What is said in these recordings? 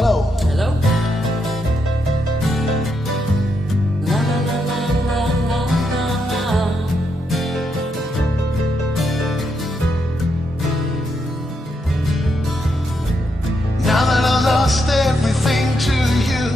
Hello. Hello? La la la. Now that I lost everything to you,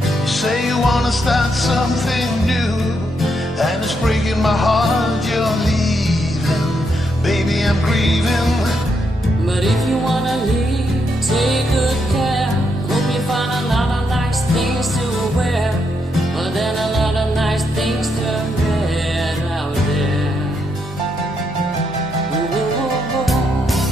you say you wanna start something new, and it's breaking my heart you're leaving. Baby, I'm grieving. But if you wanna leave, take good care.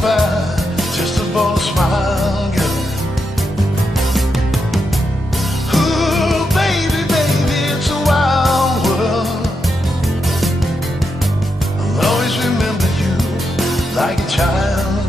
By just a smile, girl. Ooh, baby, baby, it's a wild world. I'll always remember you like a child,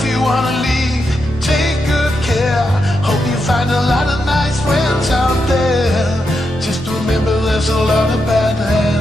if you wanna leave, take good care. Hope you find a lot of nice friends out there. Just remember there's a lot of bad and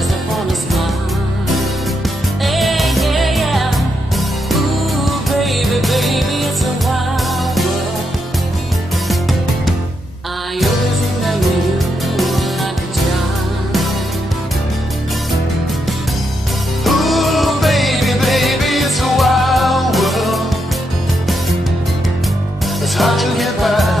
hard to get by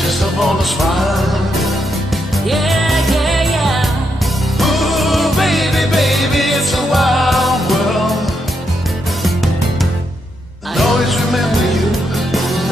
just smile. Yeah, yeah, yeah. Ooh, baby, baby, it's a wild world. And always remember you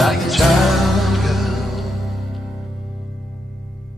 like a child girl.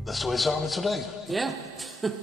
That's the way it's on today. Yeah.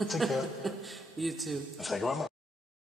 Take care. you too. Thank you very much.